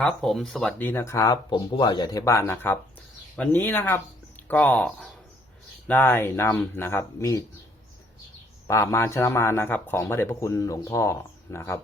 ครับผมสวัสดีนะครับ ผมผู้บ่าวใหญ่เทพบ้านนะครับ วันนี้นะครับก็ได้นำนะครับ มีดปราบมารชนะมารนะครับ ของพระเดชพระคุณหลวงพ่อนะครับ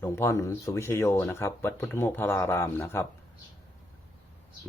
หลวงพ่อหนุนสุวิชโยนะครับ วัดพุทธโมกพารารามนะครับ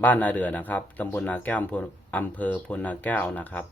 บ้านนาเดือนะครับตำบลนาแก้วอำเภออำเภอพลนาแก้วนะครับ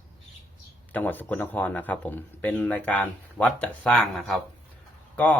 จังหวัดสกลนครนะครับ ผมเป็นรายการวัดจัดสร้างนะครับ ก็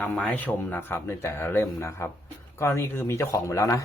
นำมาให้ชมนะครับในแต่ละเล่มนะครับ ก็นี่คือมีเจ้าของหมดแล้วนะ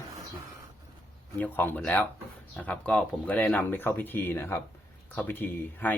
มีเจ้าของหมดแล้วนะครับ ก็ผมก็ได้นำไปเข้าพิธีนะครับ เข้าพิธีให้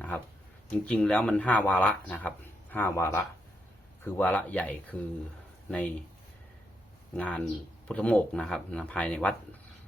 นะครับ จริงๆแล้วมันห้าวาระนะครับห้าวาระ คือวาระใหญ่คือในงานพุทธโมกนะครับภายในวัด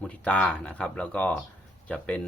มุทิตานะครับ แล้วก็จะเป็น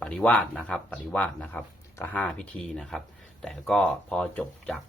ปริวาสนะครับ ปริวาสนะครับ ก็ห้าพิธีนะครับ แต่ก็พอจบจาก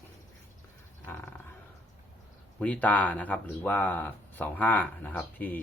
า มุทิตานะครับ หรือว่าเสาห้านะครับ ที่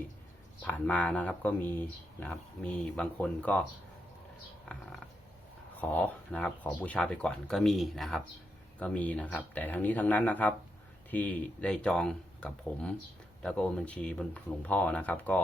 ผ่านมานะครับก็มีนะครับมีบางคนก็ขอนะครับ ขอบูชาไปก่อนก็มีนะครับ ก็มีนะครับ แต่ทั้งนี้ทั้งนั้นนะครับที่ได้จองกับผม แล้วก็โอนบัญชีบนหลวงพ่อนะครับก็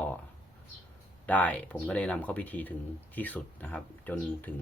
ได้ผมก็ได้นำเข้าพิธีถึงที่สุดนะครับ จนถึง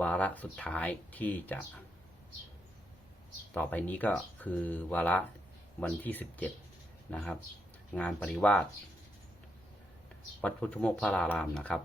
วาระสุดท้ายที่จะ ต่อไปนี้ก็คือวาระ วันที่ 17 นะครับ งานปริวาสวัดพุทธโมกขพารารามนะครับ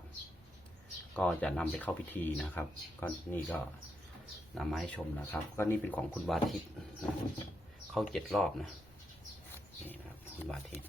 ก็จะนำไปเข้าพิธีนะครับ ก็นี่ก็นำมาให้ชมนะครับ ก็นี่เป็นของคุณวาทิตนะเข้าเจ็ดรอบนะนี่นะครับคุณวาทิต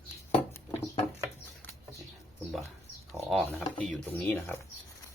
คุณวาขออ้อนะครับ ที่อยู่ตรงนี้นะครับ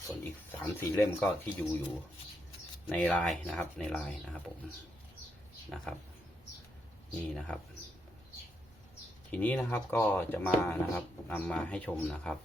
ส่วนอีกสามสี่เล่มก็ที่อยู่อยู่ในลายนะครับ ในลายนะครับผมนะครับ นี่นะครับ ทีนี้นะครับก็จะมานะครับนำมาให้ชมนะครับ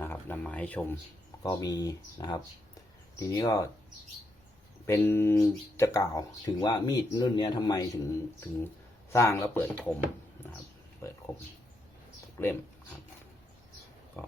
นะครับนำมาให้ชมก็มีนะครับ ทีนี้ก็เป็นจะกล่าวถึงว่ามีดรุ่นนี้ทำไมถึงถึงสร้างแล้วเปิดคมนะครับ เปิดคมทุกเล่มครับ ก็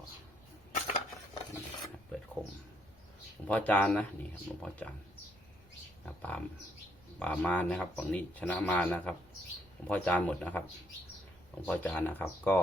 เปิดคมหลวงพ่อจานนะนี่ครับหลวงพ่อจานนะปาม ป่ามารนะครับ ฝั่งนี้ชนะมารนะครับหลวงพ่อจานหมดนะครับหลวงพ่อจานนะครับ ก็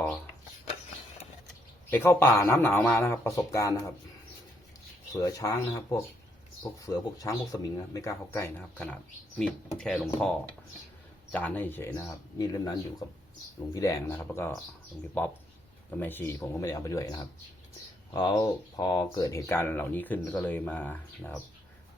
ไปเข้าป่าน้ำหนาวมานะครับ ประสบการณ์นะครับ เสือช้างนะครับ พวกพวกเสือพวกช้างพวกสมิงนะไม่กล้าเข้าใกล้นะครับ ขนาดมีดแค่หลวงพ่อจานให้เฉยนะครับ มีดเล่มนั้นอยู่กับหลวงพี่แดงนะครับ แล้วก็หลวงพี่ป๊อปกับแม่ชีผมก็ไม่ได้เอาไปด้วยนะครับเพราะพอเกิดเหตุการณ์เหล่านี้ขึ้นก็เลยมานะครับ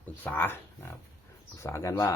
ปรึกษานะครับปรึกษากันว่า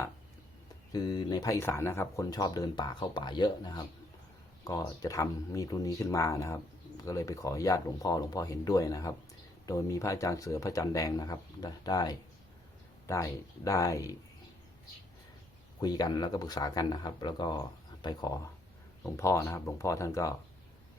คือในภาคอีสานนะครับ คนชอบเดินป่าเข้าป่าเยอะนะครับ ก็จะทำมีดรุ่นนี้ขึ้นมานะครับ ก็เลยไปขออนุญาตหลวงพ่อหลวงพ่อเห็นด้วยนะครับ โดยมีพระอาจารย์เสือพระอาจารย์แดงนะครับ ได้ได้ได้คุยกันแล้วก็ปรึกษากันนะครับ แล้วก็ไปขอหลวงพ่อนะครับ หลวงพ่อท่านก็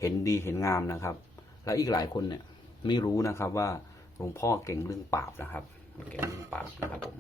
เห็นดีเห็นงามนะครับ แล้วอีกหลายคนเนี่ยไม่รู้นะครับว่าหลวงพ่อเก่งเรื่องปราบนะครับ เก่งเรื่องปราบนะครับผม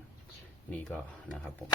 นี่ก็นะครับผม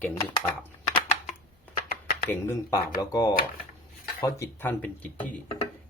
เก่งเรื่องปราบ เก่งเรื่องปราบแล้วก็เพราะจิตท่านเป็นจิตที่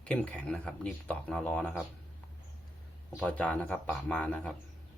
เข้มแข็งนะครับ นี่ตอกนารอนะครับหลวงพออาจารย์นะครับปรามานะครับ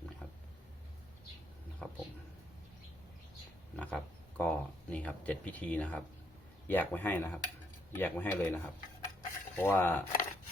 นะครับนะครับผมนะครับ ก็นี่ครับเจ็ดพิธีนะครับ แยกไว้ให้นะครับ แยกไว้ให้เลยนะครับ เพราะว่า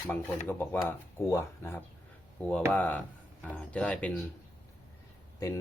บางคนก็บอกว่ากลัวนะครับ กลัวว่าจะได้เป็นเป็น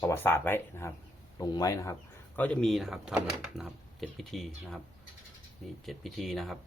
ประวัติศาสตร์ไว้นะครับ ลงไว้นะครับ ก็จะมีนะครับทำนะครับเจ็ดพิธีนะครับนี่เจ็ดพิธีนะครับ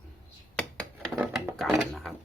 เป็นกันนะครับ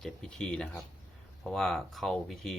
เจ็ดพิธีนะครับ เพราะว่าเข้าพิธี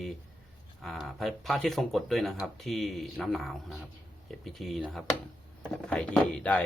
อ่าพระพระอาที่ทรงกฎด้วยนะครับ ที่น้ำหนาวนะครับเจ็ดพิธีนะครับ ใครที่ได้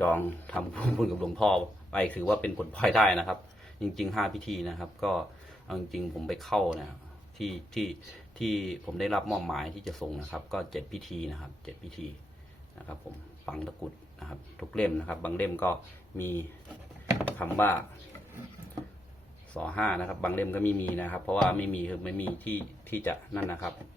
จองทำบุญกับหลวงพ่อไปถือว่าเป็นผลพลอยได้นะครับ จริงๆห้าพิธีนะครับ ก็เอาจริงๆผมไปเข้านะที่ที่ ที่ผมได้รับมอบหมายที่จะส่งนะครับ ก็เจ็ดพิธีนะครับเจ็ดพิธีนะครับ ผมฝังตะกุดนะครับ ทุกเล่มนะครับ บางเล่มก็มีคำว่าสอห้านะครับ บางเล่มก็ไม่มีนะครับ เพราะว่าไม่มีคือไม่มีที่ที่จะนั่นนะครับ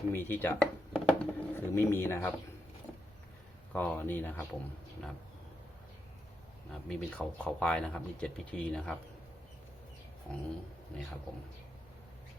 ไม่มีที่จะคือไม่มีนะครับ ก็นี่นะครับ ผมนะครับนะครับมีเป็นเขาเขาควายนะครับมีเจ็ดพิธีนะครับ ของนี่ครับผม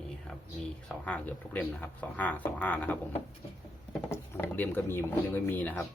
นี่ครับมีเสาห้าเกือบทุกเล่มนะครับเสาห้าเสาห้านะครับ ผมเล่มก็มีเล่มก็มีนะครับ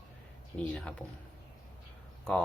นี่นะครับผม ก็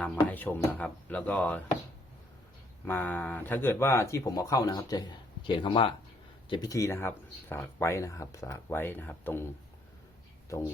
นำมาให้ชมนะครับ แล้วก็มาถ้าเกิดว่าที่ผมเอาเข้านะครับ จะเขียนคำว่าเจดพิธีนะครับ สากไว้นะครับ สากไว้นะครับ ตรงตรง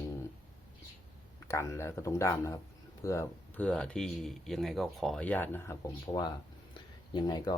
กันแล้วก็ตรงด้ามนะครับ เพื่อเพื่อที่ยังไงก็ขออนุญาตนะครับ ผมเพราะว่ายังไงก็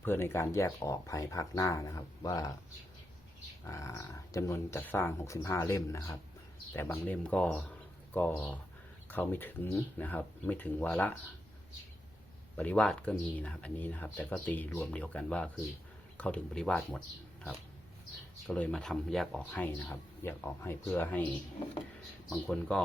เพื่อในการแยกออกภายภาคหน้านะครับว่าจำนวนจัดสร้าง 65 เล่มนะครับ แต่บางเล่มก็ก็เข้าไม่ถึงนะครับ ไม่ถึงวาระปริวาสก็มีนะครับอันนี้นะครับ แต่ก็ตีรวมเดียวกันว่าคือเข้าถึงปริวาสหมดครับ ก็เลยมาทำแยกออกให้นะครับ แยกออกให้เพื่อให้บางคนก็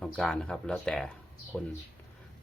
ต้องการนะครับ แล้วแต่คน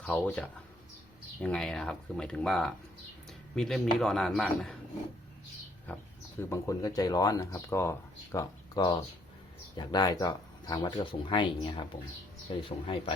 เขาจะยังไงนะครับ คือหมายถึงว่า มีดเล่มนี้รอนานมากนะครับ คือบางคนก็ใจร้อนนะครับ ก็ก็ก็อยากได้ก็ทางวัดก็ส่งให้อย่างเงี้ยครับ ผมก็เลยส่งให้ไป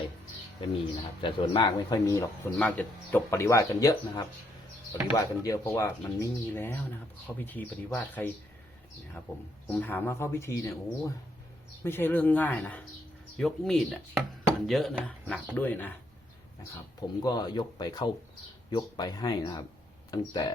ก็มีนะครับ แต่ส่วนมากไม่ค่อยมีหรอกส่วนมากจะจบปริวาสกันเยอะนะครับ ปริวาสกันเยอะเพราะว่ามันไม่มีแล้วนะครับเข้าพิธีปริวาสใครนะครับ ผมผมถามว่าเข้าพิธีเนี่ยโอ้ไม่ใช่เรื่องง่ายนะยกมีดอะมันเยอะนะหนักด้วยนะนะครับ ผมก็ยกไปเข้ายกไปให้นะครับ ตั้งแต่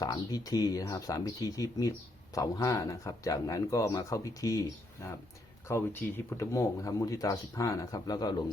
สามพิธีนะครับสามพิธีที่มีดเสาห้านะครับ จากนั้นก็มาเข้าพิธีนะครับ เข้าพิธีที่พุทธโมกนะครับ มุทิตาสิบห้านะครับ แล้วก็หลวง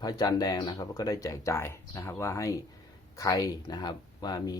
พระอาจารย์แดงนะครับก็ได้แจกจ่ายนะครับว่าให้ใครนะครับว่ามี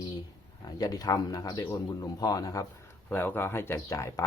ญาติธรรมนะครับ ได้โอนบุญหลวงพ่อนะครับ แล้วก็ให้แจกจ่ายไป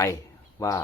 ว่า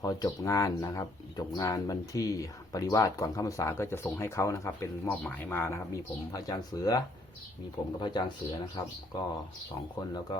พอจบงานนะครับ จบงานวันที่ปริวาสก่อนเข้าพรรษาก็จะส่งให้เขานะครับ เป็นมอบหมายมานะครับ มีผมพระอาจารย์เสือ มีผมกับพระอาจารย์เสือนะครับ ก็สองคนแล้วก็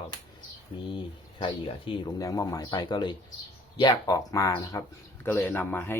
มีใครอีกที่ลุงแดงมอบหมายไปก็เลยแยกออกมานะครับ ก็เลยนำมาให้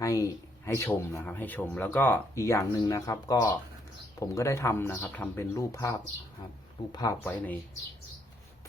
ให้ให้ชมนะครับ ให้ชมแล้วก็อีกอย่างหนึ่งนะครับ ก็ผมก็ได้ทำนะครับทำเป็นรูปภาพครับ รูปภาพไว้ใน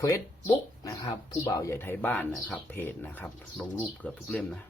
Facebook นะครับ ผู้บ่าวใหญ่ไทยบ้านนะครับ เพจนะครับ ลงรูปเกือบทุกเล่มนะ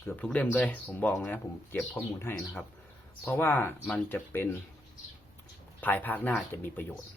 เกือบทุกเล่มเลย ผมบอกเลยนะผมเก็บข้อมูลให้นะครับ เพราะว่ามันจะเป็น ภายภาคหน้าจะมีประโยชน์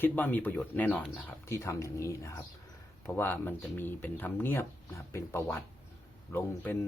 คิดว่ามีประโยชน์แน่นอนนะครับ ที่ทำอย่างนี้นะครับ เพราะว่ามันจะมีเป็นทำเนียบนะครับเป็นประวัติลงเป็น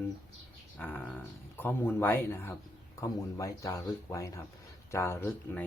ข้อมูลไว้นะครับ ข้อมูลไว้จารึกไว้นะครับจารึกใน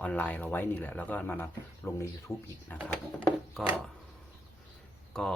ออนไลน์เราไว้นี่แหละ แล้วก็มาลงใน YouTube อีกนะครับ ก็ก็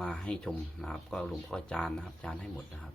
มาให้ชมนะครับ ก็หลวงพ่ออาจารย์นะครับอาจารย์ให้หมดนะครับ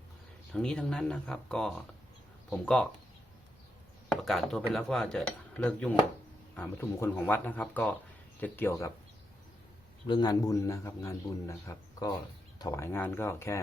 ทั้งนี้ทั้งนั้นนะครับก็ผมก็ ประกาศตัวไปแล้วว่าจะเลิกยุ่งกับอ่าวัตถุมงคลของวัดนะครับ ก็จะเกี่ยวกับเรื่องงานบุญนะครับ งานบุญนะครับ ก็ถวายงานก็แค่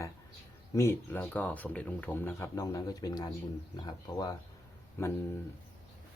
มีดแล้วก็สมเด็จองค์ปฐมนะครับ นอกนั้นก็จะเป็นงานบุญนะครับ เพราะว่ามัน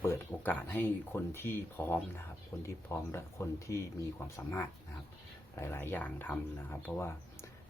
เปิดโอกาสให้คนที่พร้อมนะครับ คนที่พร้อมและคนที่มีความสามารถนะครับ หลาย ๆ อย่างทำนะครับ เพราะว่า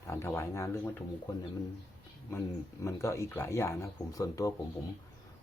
การถวายงานเรื่องวัตถุมงคลเนี่ยมันมันมันก็อีกหลายอย่างนะผมส่วนตัวผมผม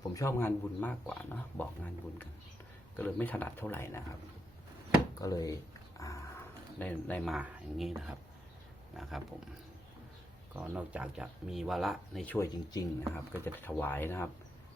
ผมชอบงานบุญมากกว่าเนอะบอกงานบุญกัน ก็เลยไม่ถนัดเท่าไหร่นะครับ ก็เลยได้ได้มาอย่างนี้นะครับนะครับ ผม ก็นอกจากจะมีวาระในช่วยจริง ๆ นะครับ ก็จะถวายนะครับ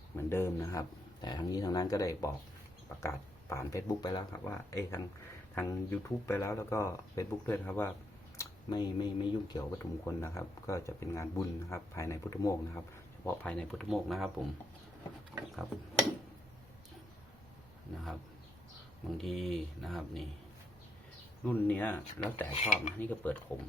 เหมือนเดิมนะครับ แต่ทั้งนี้ทั้งนั้นก็ได้บอกประกาศผ่าน Facebook ไปแล้วครับ ว่าเอ้ทางทาง YouTube ไปแล้วแล้วก็ Facebook ด้วยครับว่าไม่ไม่ไม่ยุ่งเกี่ยววัตถุมงคลนะครับ ก็จะเป็นงานบุญนะครับ ภายในพุทธโมกนะครับ เฉพาะภายในพุทธโมกนะครับ ผมครับนะครับ บางทีนะครับนี่ รุ่นเนี้ย แล้วแต่ชอบนะนี่ก็เปิดคม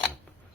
ค,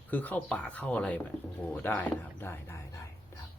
คือเข้าป่าเข้าอะไรแบบโอ้โหได้นะครับได้ได้ได้ครับ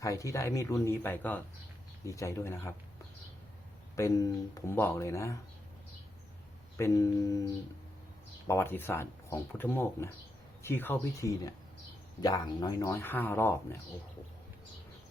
ใครที่ได้มีดรุ่นนี้ไปก็ดีใจด้วยนะครับ เป็นผมบอกเลยนะ เป็นประวัติศาสตร์ของพุทธโมกนะที่เข้าพิธีเนี่ย อย่างน้อยๆห้ารอบเนี่ยโอ้โห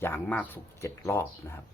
อย่างมากสุดเจ็ดรอบนะครับ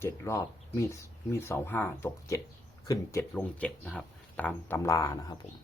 เจ็ดรอบมีดมีดเสาห้าตกเจ็ดขึ้นเจ็ดลงเจ็ดนะครับ ตามตำรานะครับผม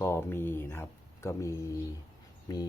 ก็มีนะครับก็มีมี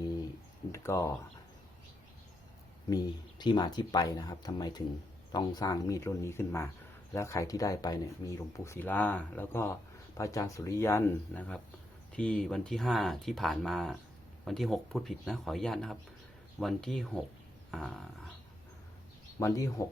ก็มีที่มาที่ไปนะครับทำไมถึงต้องสร้างมีดรุ่นนี้ขึ้นมา แล้วใครที่ได้ไปเนี่ยมีหลวงปู่ศิลาแล้วก็พระอาจารย์สุริยันนะครับ ที่วันที่ห้าที่ผ่านมา วันที่หกพูดผิดนะขออนุญาตนะครับ วันที่หกวันที่หก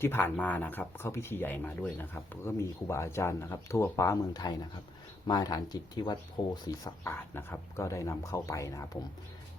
ที่ผ่านมานะครับ เข้าพิธีใหญ่มาด้วยนะครับ ก็มีครูบาอาจารย์นะครับ ทั่วฟ้าเมืองไทยนะครับ มาฐานจิตที่วัดโพสีสะอาดนะครับ ก็ได้นำเข้าไปนะครับผม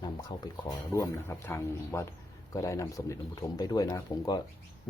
นำเข้าไปขอร่วมนะครับ ทางวัดก็ได้นำสมเด็จหลวงปู่ถมไปด้วยนะผมก็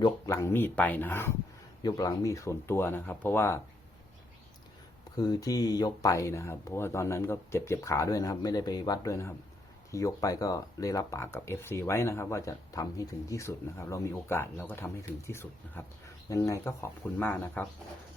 ยกหลังมีดไปนะยกหลังมีดส่วนตัวนะครับ เพราะว่า คือที่ยกไปนะครับ เพราะว่าตอนนั้นก็เจ็บเจ็บขาด้วยนะครับ ไม่ได้ไปวัดด้วยนะครับ ที่ยกไปก็ได้รับปากกับ FC ไว้นะครับ ว่าจะทำให้ถึงที่สุดนะครับ เรามีโอกาสเราก็ทำให้ถึงที่สุดนะครับ ยังไงก็ขอบคุณมากนะครับ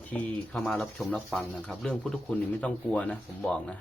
ที่เข้ามารับชมรับฟังนะครับ เรื่องพุทธคุณนี่ไม่ต้องกลัวนะ ผมบอกนะ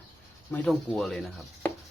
ไม่ต้องกลัวเลยนะครับ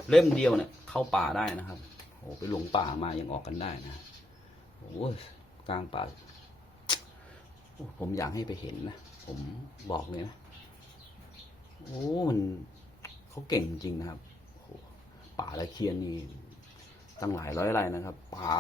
เล่มเดียวเนี่ยเข้าป่าได้นะครับโอ้ไปหลงป่ามายังออกกันได้นะโอ้กลางป่าผมอยากให้ไปเห็นนะผมบอกเลยนะโอ้มันเขาเก่งจริงนะครับ ป่าละเคียนนี่ตั้งหลายร้อยไร่นะครับ ป่า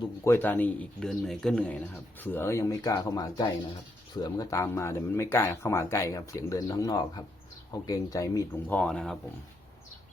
ดุงกล้วยตานีอีกเดือนเหนื่อยก็เหนื่อยนะครับ เสือก็ยังไม่กล้าเข้ามาใกล้นะครับ เสือมันก็ตามมาแต่มันไม่กล้าเข้ามาใกล้ครับ เสียงเดินข้งนอกครับเขาเกรงใจมีดหลวงพ่อนะครับ ผม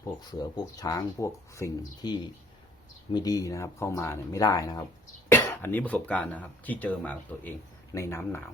พวกเสือพวกช้างพวกสิ่งที่ไม่ดีนะครับ เข้ามาเนี่ยไม่ได้นะครับ อันนี้ประสบการณ์นะครับ ที่เจอมากับตัวเองในน้ำหนาว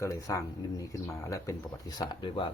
ก็เลยสร้างเรื่องนี้ขึ้นมา และเป็นประวัติศาสตร์ด้วยว่า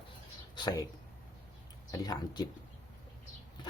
เสกอธิษฐานจิต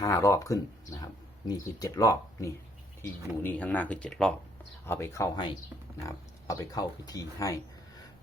ห้ารอบขึ้นนะครับ นี่คือเจ็ดรอบนี่ที่อยู่นี่ข้างหน้าคือเจ็ดรอบ เอาไปเข้าให้นะครับ เอาไปเข้าพิธีให้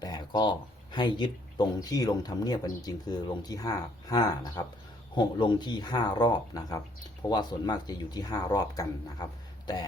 แต่ก็ให้ยึดตรงที่ลงทำเนียบกันจริงๆคือลงที่ห้าห้านะครับหกลงที่ห้ารอบนะครับ เพราะว่าส่วนมากจะอยู่ที่ห้ารอบกันนะครับ แต่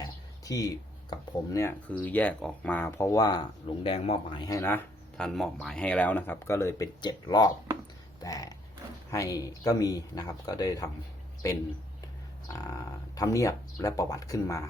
ที่กับผมเนี่ยคือแยกออกมา เพราะว่าหลวงแดงมอบหมายให้นะท่านมอบหมายให้แล้วนะครับ ก็เลยเป็นเจ็ดรอบ แต่ให้ก็มีนะครับก็ได้ทำ เป็นอ่าทำเนียบและประวัติขึ้นมา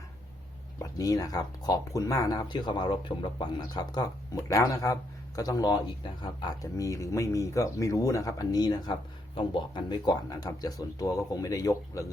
บัดนี้นะครับ ขอบคุณมากนะครับ ที่เข้ามารับชมรับฟังนะครับ ก็หมดแล้วนะครับ ก็ต้องรออีกนะครับ อาจจะมีหรือไม่มีก็ไม่รู้นะครับ อันนี้นะครับต้องบอกกันไว้ก่อนนะครับ จะส่วนตัวก็คงไม่ได้ยกหรือ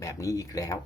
แบบนี้อีกแล้ว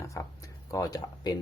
นะครับ ก็จะเป็น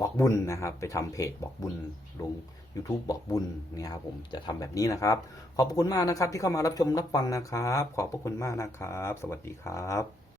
บอกบุญนะครับ ไปทำเพจบอกบุญลง YouTube บอกบุญเนี่ยครับผมจะทำแบบนี้นะครับ ขอบพระคุณมากนะครับ ที่เข้ามารับชมรับฟังนะครับ ขอบพระคุณมากนะครับ สวัสดีครับ